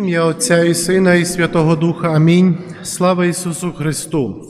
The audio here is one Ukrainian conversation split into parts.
Ім'я Отця і Сина, і Святого Духа. Амінь. Слава Ісусу Христу.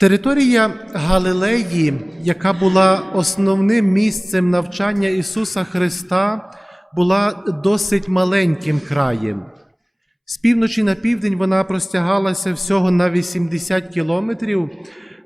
Територія Галилеї, яка була основним місцем навчання Ісуса Христа, була досить маленьким краєм. З півночі на південь вона простягалася всього на 80 кілометрів,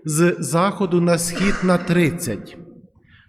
з заходу на схід на 30.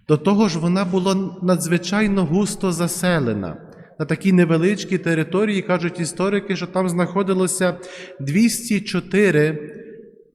До того ж, вона була надзвичайно густо заселена. На такій невеличкій території кажуть історики, що там знаходилося 204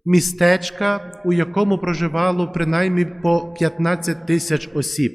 містечка, у якому проживало принаймні по 15 тисяч осіб.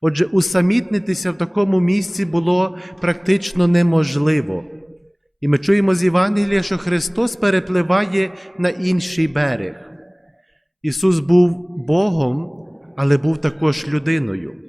Отже, усамітнитися в такому місці було практично неможливо. І ми чуємо з Євангелія, що Христос перепливає на інший берег. Ісус був Богом, але був також людиною.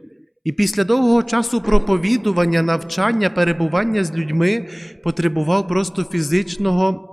І після довгого часу проповідування, навчання, перебування з людьми потребував просто фізичного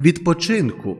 відпочинку.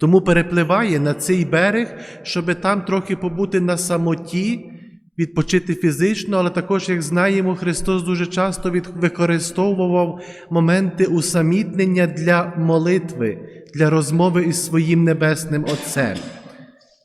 Тому перепливає на цей берег, щоб там трохи побути на самоті, відпочити фізично, але також, як знаємо, Христос дуже часто використовував моменти усамітнення для молитви, для розмови із своїм небесним Отцем.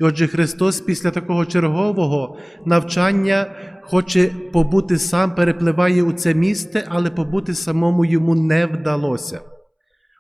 І отже, Христос після такого чергового навчання хоче побути сам, перепливає у це місце, але побути самому йому не вдалося.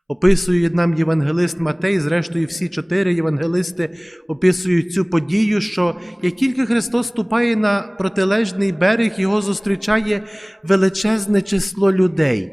Описує нам євангелист Матей, зрештою, всі чотири євангелисти описують цю подію, що як тільки Христос ступає на протилежний берег, його зустрічає величезне число людей.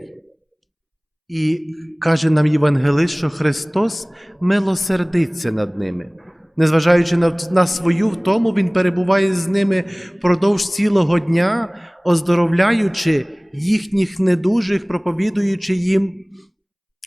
І каже нам євангелист, що Христос милосердиться над ними. Незважаючи на, на свою втому, Він перебуває з ними впродовж цілого дня, оздоровляючи їхніх недужих, проповідуючи їм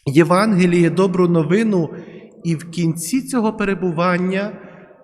Євангеліє, добру новину, і в кінці цього перебування,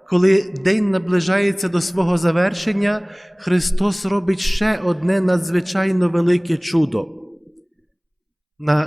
коли день наближається до свого завершення, Христос робить ще одне надзвичайно велике чудо.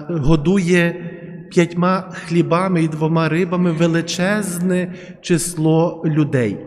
Годує п'ятьма хлібами і двома рибами величезне число людей.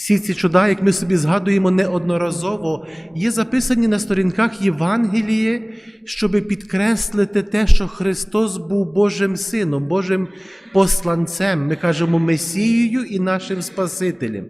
Всі ці чуда, як ми собі згадуємо неодноразово, є записані на сторінках Євангелії, щоб підкреслити те, що Христос був Божим Сином, Божим посланцем, ми кажемо Месією і нашим Спасителем.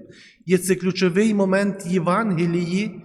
Є це ключовий момент Євангелії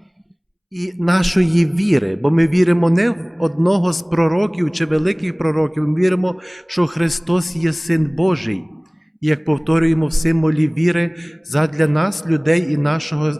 і нашої віри, бо ми віримо не в одного з пророків чи великих пророків, ми віримо, що Христос є Син Божий. І як повторюємо в символі віри, задля нас, людей і нашого,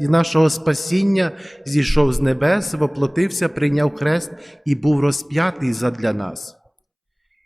і нашого спасіння, зійшов з небес, воплотився, прийняв хрест і був розп'ятий задля нас.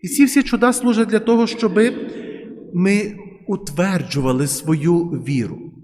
І ці всі чуда служать для того, щоб ми утверджували свою віру.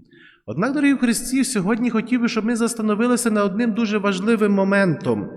Однак, дорогі Христі, сьогодні хотів би, щоб ми застановилися над одним дуже важливим моментом,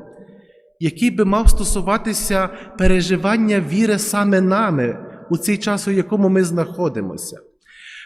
який би мав стосуватися переживання віри саме нами у цей час, у якому ми знаходимося.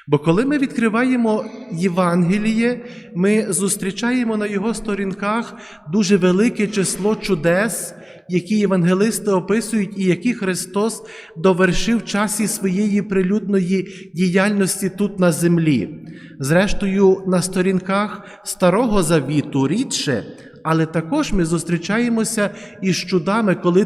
Бо коли ми відкриваємо Євангеліє, ми зустрічаємо на його сторінках дуже велике число чудес, які євангелисти описують, і які Христос довершив в часі своєї прилюдної діяльності тут на землі. Зрештою, на сторінках Старого Завіту рідше, але також ми зустрічаємося із чудами, коли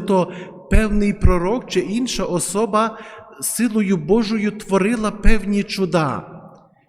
то певний пророк чи інша особа силою Божою творила певні чуда.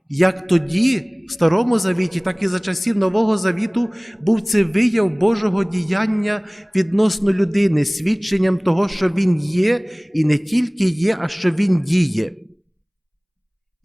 Як тоді, в Старому Завіті, так і за часів Нового Завіту був це вияв Божого діяння відносно людини, свідченням того, що Він є, і не тільки є, а що Він діє.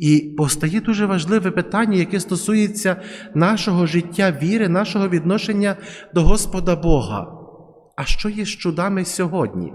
І постає дуже важливе питання, яке стосується нашого життя віри, нашого відношення до Господа Бога. А що є з чудами сьогодні?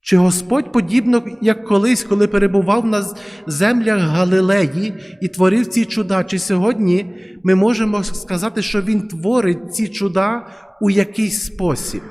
Чи Господь, подібно як колись, коли перебував на землях Галилеї і творив ці чуда, чи сьогодні ми можемо сказати, що Він творить ці чуда у якийсь спосіб?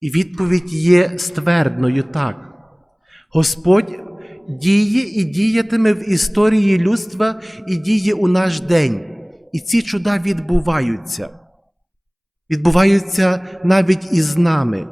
І відповідь є ствердною так. Господь діє і діятиме в історії людства і діє у наш день. І ці чуда відбуваються. Відбуваються навіть із нами.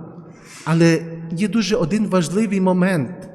Але є дуже один важливий момент,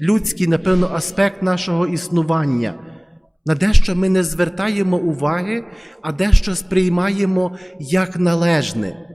людський, напевно, аспект нашого існування. На дещо ми не звертаємо уваги, а дещо сприймаємо як належне.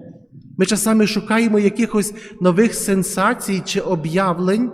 Ми часами шукаємо якихось нових сенсацій чи об'явлень,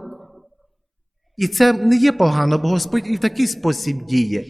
і це не є погано, бо Господь і в такий спосіб діє.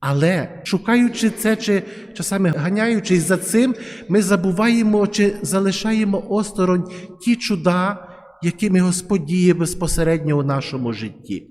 Але шукаючи це, чи часами ганяючись за цим, ми забуваємо чи залишаємо осторонь ті чуда, якими Господь діє безпосередньо у нашому житті.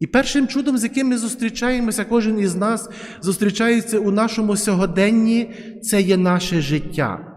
І першим чудом, з яким ми зустрічаємося, кожен із нас зустрічається у нашому сьогоденні, це є наше життя.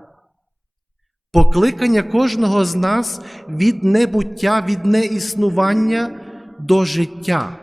Покликання кожного з нас від небуття, від неіснування до життя.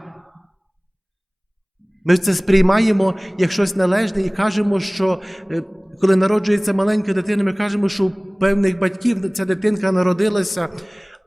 Ми це сприймаємо як щось належне і кажемо, що е, коли народжується маленька дитина, ми кажемо, що у певних батьків ця дитинка народилася,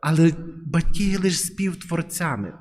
але батьки є лише співтворцями.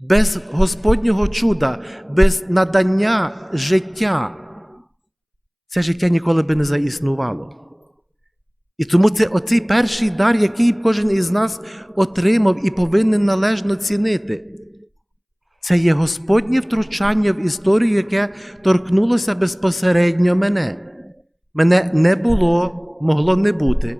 Без Господнього чуда, без надання життя, це життя ніколи би не заіснувало. І тому це оцей перший дар, який кожен із нас отримав і повинен належно цінити. Це є Господнє втручання в історію, яке торкнулося безпосередньо мене. Мене не було, могло не бути.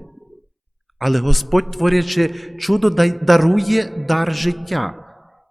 Але Господь, творячи чудо, дарує дар життя,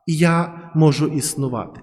і я можу існувати.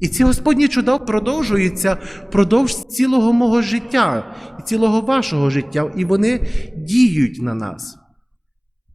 І ці Господні чуда продовжуються впродовж цілого мого життя і цілого вашого життя, і вони діють на нас.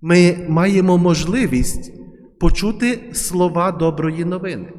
Ми маємо можливість почути слова доброї новини.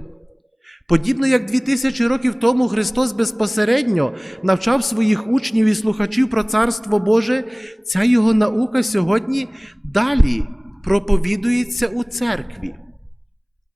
Подібно як дві тисячі років тому Христос безпосередньо навчав своїх учнів і слухачів про Царство Боже, ця його наука сьогодні далі проповідується у церкві.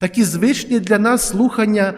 Такі звичні для нас слухання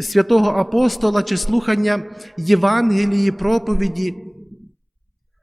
святого апостола чи слухання Євангелії, проповіді.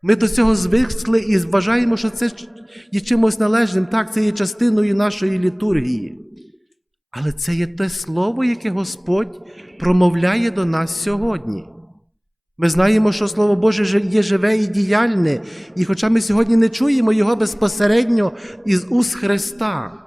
Ми до цього звикли і вважаємо, що це є чимось належним. Так, це є частиною нашої літургії. Але це є те слово, яке Господь промовляє до нас сьогодні. Ми знаємо, що Слово Боже є живе і діяльне, і хоча ми сьогодні не чуємо його безпосередньо із уст Христа,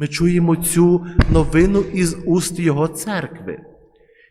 ми чуємо цю новину із уст Його церкви,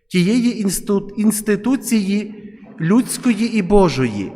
тієї інституції людської і Божої,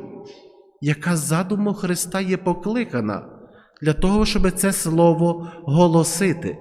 яка задуму Христа є покликана для того, щоб це слово голосити.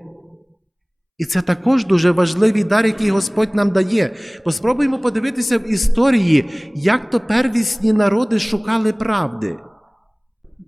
І це також дуже важливий дар, який Господь нам дає. Бо спробуємо подивитися в історії, як то первісні народи шукали правди.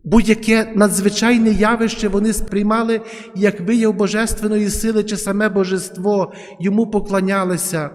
Будь-яке надзвичайне явище вони сприймали як вияв божественної сили чи саме божество, йому поклонялися.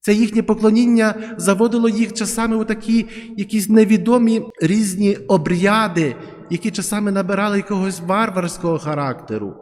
Це їхнє поклоніння заводило їх часами у такі якісь невідомі різні обряди, які часами набирали якогось варварського характеру.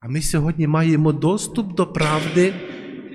А ми сьогодні маємо доступ до правди,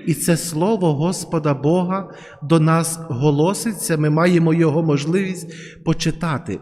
і це слово Господа Бога до нас голоситься, ми маємо його можливість почитати.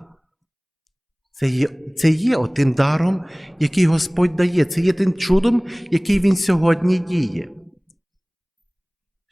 Це є, це є отим даром, який Господь дає, це є тим чудом, який Він сьогодні діє.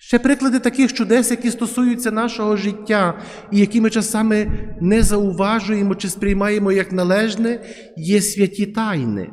Ще приклади таких чудес, які стосуються нашого життя, і які ми часами не зауважуємо чи сприймаємо як належне, є святі тайни.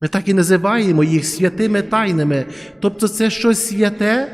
Ми так і називаємо їх святими тайнами. Тобто це щось святе,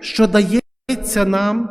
що дається нам,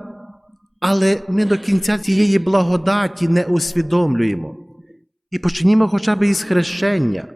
але ми до кінця цієї благодаті не усвідомлюємо. І почнімо хоча б із хрещення.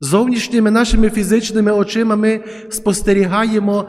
Зовнішніми нашими фізичними очима ми спостерігаємо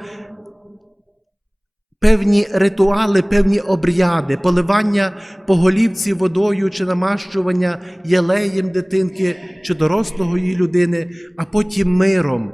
певні ритуали, певні обряди, поливання по голівці водою чи намащування єлеєм дитинки чи дорослого її людини, а потім миром.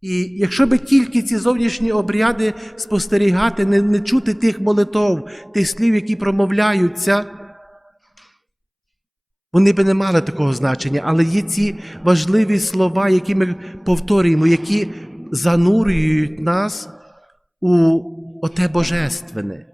І якщо би тільки ці зовнішні обряди спостерігати, не, не чути тих молитов, тих слів, які промовляються, вони би не мали такого значення, але є ці важливі слова, які ми повторюємо, які занурюють нас у оте божественне.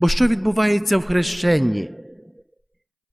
Бо що відбувається в хрещенні?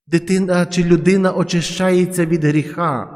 Дитина чи людина очищається від гріха,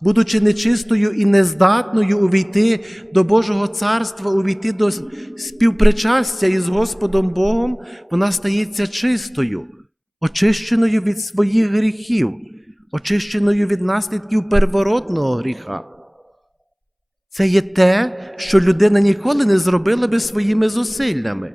будучи нечистою і нездатною увійти до Божого царства, увійти до співпричастя із Господом Богом, вона стається чистою, очищеною від своїх гріхів, очищеною від наслідків первородного гріха. Це є те, що людина ніколи не зробила би своїми зусиллями.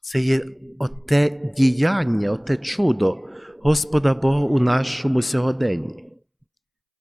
Це є оте діяння, оте чудо Господа Бога у нашому сьогоденні.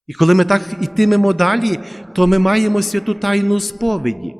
І коли ми так йтимемо далі, то ми маємо святу тайну сповіді.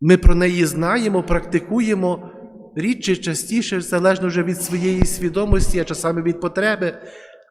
Ми про неї знаємо, практикуємо рідше, частіше, залежно вже від своєї свідомості, а часами від потреби.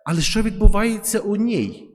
Але що відбувається у ній?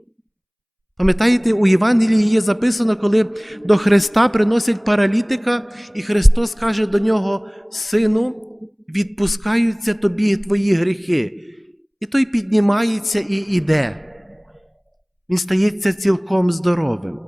Пам'ятаєте, у Євангелії є записано, коли до Христа приносять паралітика, і Христос каже до нього: Сину, відпускаються тобі твої гріхи. І той піднімається і іде. Він стається цілком здоровим.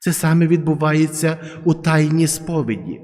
Це саме відбувається у тайній сповіді.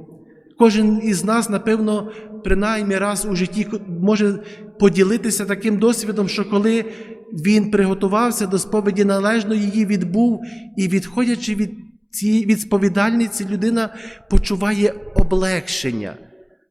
Кожен із нас, напевно, принаймні раз у житті може поділитися таким досвідом, що коли він приготувався до сповіді, належно її відбув, і відходячи від цієї від сповідальниці, людина почуває облегшення,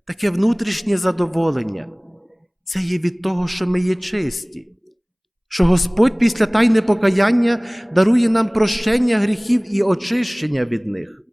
таке внутрішнє задоволення. Це є від того, що ми є чисті. Що Господь після тайне покаяння дарує нам прощення гріхів і очищення від них.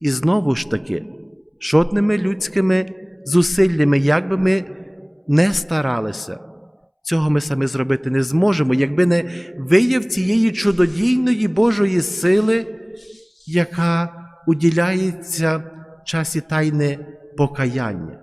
І знову ж таки, жодними людськими зусиллями, як би ми не старалися, цього ми самі зробити не зможемо, якби не вияв цієї чудодійної Божої сили, яка уділяється в часі тайне покаяння.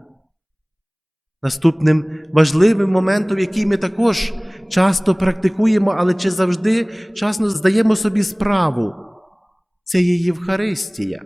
Наступним важливим моментом, який ми також часто практикуємо, але чи завжди часно здаємо собі справу, це є Євхаристія.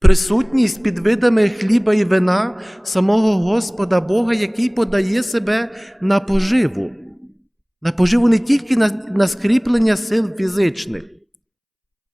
Присутність під видами хліба і вина самого Господа Бога, який подає себе на поживу, на поживу не тільки на, на скріплення сил фізичних.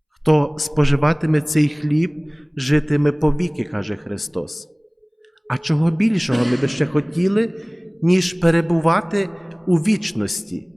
Хто споживатиме цей хліб, житиме повіки, каже Христос. А чого більшого ми би ще хотіли, ніж перебувати у вічності,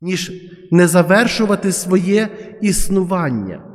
ніж не завершувати своє існування.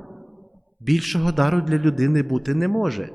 Більшого дару для людини бути не може.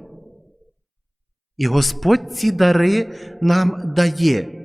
І Господь ці дари нам дає.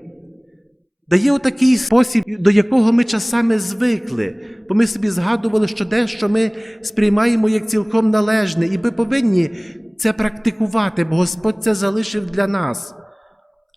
Дає у такий спосіб, до якого ми часами звикли, бо ми собі згадували, що дещо ми сприймаємо як цілком належне, і ми повинні це практикувати, бо Господь це залишив для нас.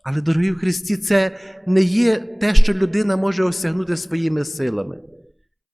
Але, дорогі в Христі, це не є те, що людина може осягнути своїми силами.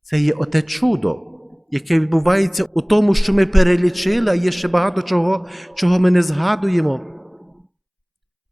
Це є оте чудо, яке відбувається у тому, що ми перелічили, а є ще багато чого, чого ми не згадуємо.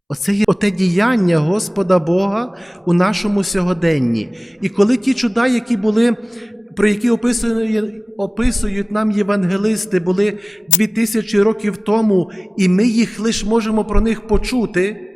Оце є оте діяння Господа Бога у нашому сьогоденні. І коли ті чуда, які були, про які описують, описують нам євангелисти, були дві тисячі років тому, і ми їх лише можемо про них почути,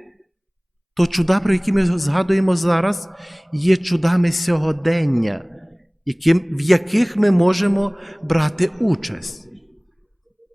то чуда, про які ми згадуємо зараз, є чудами сьогодення, яким, в яких ми можемо брати участь.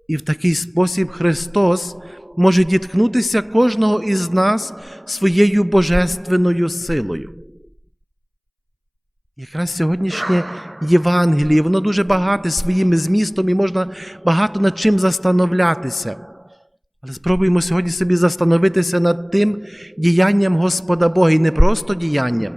І в такий спосіб Христос може діткнутися кожного із нас своєю божественною силою. Якраз сьогоднішнє Євангеліє, воно дуже багате своїм змістом і можна багато над чим застановлятися. Але спробуємо сьогодні собі застановитися над тим діянням Господа Бога, і не просто діянням,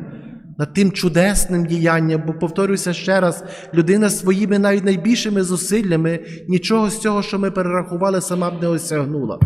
над тим чудесним діянням, бо, повторюся ще раз, людина своїми навіть найбільшими зусиллями нічого з цього, що ми перерахували, сама б не осягнула.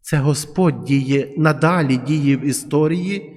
Це Господь діє надалі діє в історії,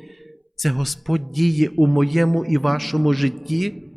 це Господь діє у моєму і вашому житті,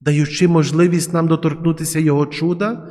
даючи можливість нам доторкнутися Його чуда,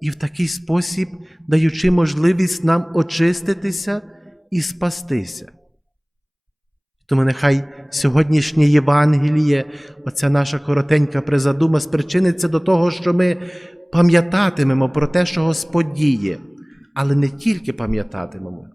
і в такий спосіб даючи можливість нам очиститися і спастися. Тому нехай сьогоднішнє Євангеліє, оця наша коротенька призадума, спричиниться до того, що ми пам'ятатимемо про те, що Господь діє, але не тільки пам'ятатимемо,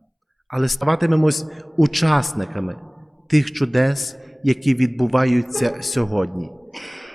але ставатимемось учасниками тих чудес, які відбуваються сьогодні.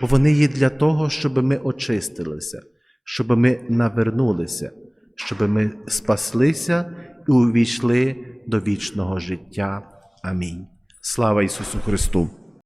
Бо вони є для того, щоб ми очистилися, щоб ми навернулися, щоб ми спаслися і увійшли до вічного життя. Амінь. Слава Ісусу Христу!